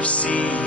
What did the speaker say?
receive.